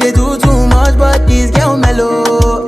They, do too much, but this girl mellow.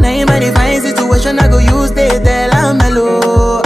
Now in my divine situation, I go use they tell I'm mellow.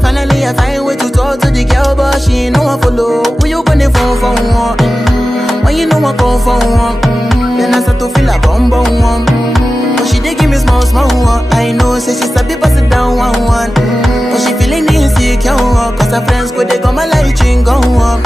Finally, I find way to talk to the girl, but she ain't no one follow. Who you gonna phone for one? Mm-hmm. When you know I come for one, mm-hmm. then I start to feel a bum bum one. Mm-hmm. But she dey give me small small one. I know, say she sabi pass it down one one. Mm-hmm. But she feeling insecure, cause her friends go they go my light ring go on,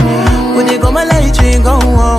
go they go my light ring go on.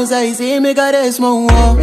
bouncer, he say, me got a small war.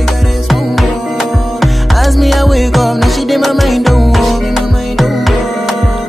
As me, I wake up, now she did my mind don't walk.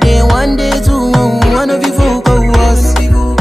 Day one, day two, one of you focus of.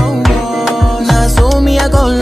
Now, so me, I call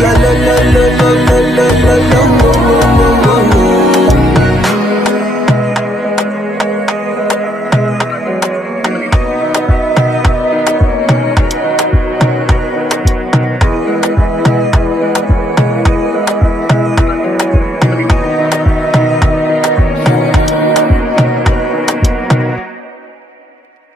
la la la la la